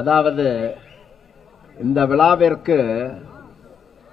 அதாவது இந்த விழாவிற்கு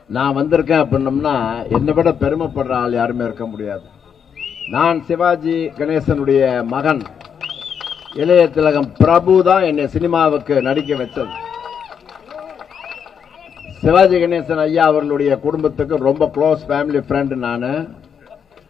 நான் வந்திருக்கேன் அப்படின்னம்னா என்னை விட பெருமைப்படுற ஆள் யாருமே இருக்க முடியாது. நான் சிவாஜி கணேசனுடைய மகன். இளைய திலகம் பிரபு தான் என்னை சினிமாவுக்கு நடிக்க வச்சது சிவாஜி கணேசன் ஐயா அவர்களுடைய குடும்பத்துக்கு ரொம்ப க்ளோஸ் ஃபேமிலி ஃப்ரெண்டு நான்.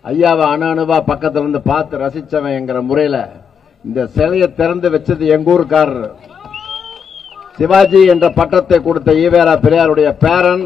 ஐயாவை அணு அணுவா பக்கத்துல இருந்து பார்த்து ரசிச்சவன்ங்கிற முறையில் இந்த சிலையை திறந்து வச்சது எங்கூருக்காரர் சிவாஜி என்ற பட்டத்தை கொடுத்த ஈவேரா பெரியாருடைய பேரன்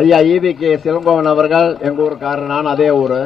ஐயா ஈவி கே சிலங்கோவன் அவர்கள் எங்க ஊருக்காரர் நான் அதே ஊர்.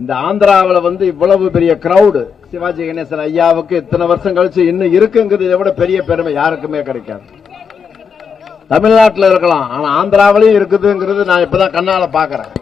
இந்த ஆந்திராவில் வந்து இவ்வளவு பெரிய கிரௌடு சிவாஜி கணேசன் ஐயாவுக்கு இத்தனை வருஷம் கழிச்சு இன்னும் இருக்குங்கிறது இதை விட பெரிய பெருமை யாருக்குமே கிடைக்காது. தமிழ்நாட்டில் இருக்கலாம் ஆனா ஆந்திராவிலையும் இருக்குதுங்கிறது நான் இப்பதான் கண்ணால பாக்குறேன்.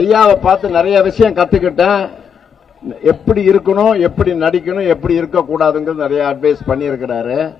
ஐயாவை பார்த்து நிறைய விஷயம் கத்துக்கிட்டேன். எப்படி இருக்கணும் எப்படி நடிக்கணும் எப்படி இருக்கக்கூடாதுங்கிறது நிறைய அட்வைஸ் பண்ணியிருக்கிறாரு.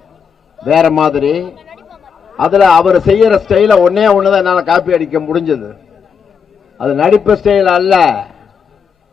வேற மாதிரி. அதில் அவர் செய்கிற ஸ்டைலை ஒன்னே ஒன்றுதான் என்னால் காப்பி அடிக்க முடிஞ்சது. அது நடிப்பு ஸ்டைல் அல்ல.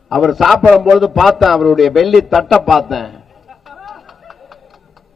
அவர் சாப்பிடும் பொழுது பார்த்தேன் அவருடைய வெள்ளி தட்டை பார்த்தேன்.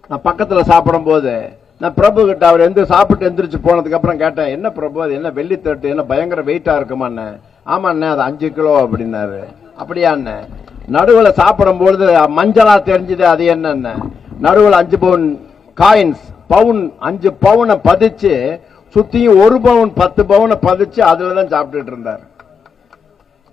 நான் பக்கத்தில் சாப்பிடும் போது நான் பிரபு கிட்ட அவர் எந்த சாப்பிட்டு எந்திரிச்சு போனதுக்கு அப்புறம் கேட்டேன் என்ன பிரபு அது என்ன வெள்ளி தட்டு என்ன பயங்கர வெயிட்டா இருக்குமாண்ணே ஆமாண்ணே அது அஞ்சு கிலோ அப்படின்னாரு. அப்படியாண்ணே. நடுவில் சாப்பிடும் பொழுது மஞ்சளா தெரிஞ்சது அது என்னென்ன? நடுவில் அஞ்சு பவுன் காயின்ஸ் பவுன் அஞ்சு பவுனை பதிச்சு சுத்தியும் ஒரு பவுன் பத்து பவுனை பதிச்சு அதுல தான் சாப்பிட்டுட்டு இருந்தார்.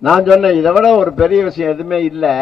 நான் சொன்னேன் இதை விட ஒரு பெரிய விஷயம் எதுவுமே இல்லை.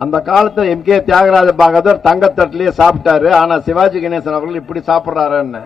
அந்த காலத்தில் எம். கே. தியாகராஜ பாகவதர் தங்கத்தட்டிலேயே சாப்பிட்டாரு. ஆனால் சிவாஜி கணேசன் அவர்கள் இப்படி சாப்பிட்றாருன்னு.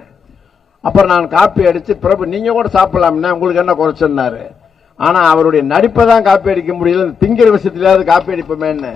அப்புறம் நான் காப்பி அடித்து பிரபு நீங்கள் கூட சாப்பிடலாம்னா உங்களுக்கு என்ன குறைச்சிருந்தாரு ஆனா அவருடைய நடிப்பை தான் காப்பி அடிக்க முடியல திங்கிற விஷயத்திலாவது காப்பி அடிப்போமேன்னு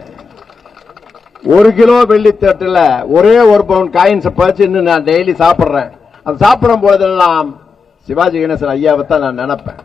ஒரு கிலோ வெள்ளி தட்டுல ஒரே ஒரு பவுன் காயின்ஸை பறிச்சு இன்னும் நான் டெய்லி சாப்பிட்றேன். அது சாப்பிடும் பொழுதெல்லாம் சிவாஜி கணேசன் ஐயாவை தான் நான் நினைப்பேன்.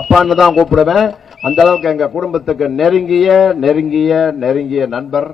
அப்பான்னு தான் கூப்பிடுவேன். அந்த அளவுக்கு எங்க குடும்பத்துக்கு நெருங்கிய நெருங்கிய நெருங்கிய நண்பர்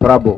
பிரபு.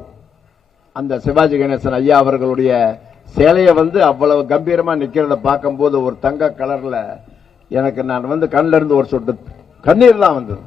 அந்த சிவாஜி கணேசன் ஐயா அவர்களுடைய சேலையை வந்து அவ்வளவு கம்பீரமா நிக்கிறத பார்க்கும்போது ஒரு தங்க கலர்ல எனக்கு நான் வந்து கண்ணில் இருந்து ஒரு சொட்டு கண்ணீர் தான் வந்தது.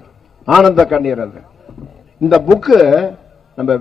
ஆனந்த கண்ணீர் அது. இந்த புக்கு நம்ம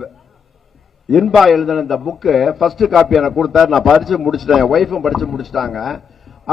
இன்பா எழுதின இந்த புக்கு ஃபர்ஸ்ட் காப்பி எனக்கு கொடுத்தாரு. நான் படித்து முடிச்சிட்டேன். என் ஒய்ஃபும் படித்து முடிச்சிட்டாங்க.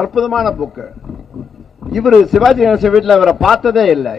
அற்புதமான புக்கு. இவர் சிவாஜி கணேசன் வீட்டில் அவரை பார்த்ததே இல்லை.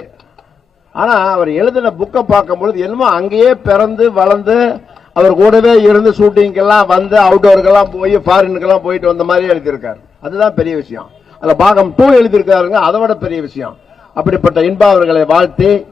ஆனால் அவர் எழுதின புக்கை பார்க்கும்பொழுது என்னமோ அங்கேயே பிறந்து வளர்ந்து அவர் கூடவே இருந்து ஷூட்டிங்கெல்லாம் வந்து அவுட்டோருக்கெல்லாம் போய் ஃபாரினுக்கெல்லாம் போயிட்டு வந்த மாதிரி எழுதியிருக்காரு. அதுதான் பெரிய விஷயம். அதில் பாகம் டூ எழுதியிருக்காருங்க அதை விட பெரிய விஷயம். அப்படிப்பட்ட இன்பா அவர்களை வாழ்த்தி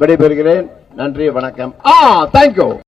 விடைபெறுகிறேன். நன்றி வணக்கம். ஆ தேங்க்யூ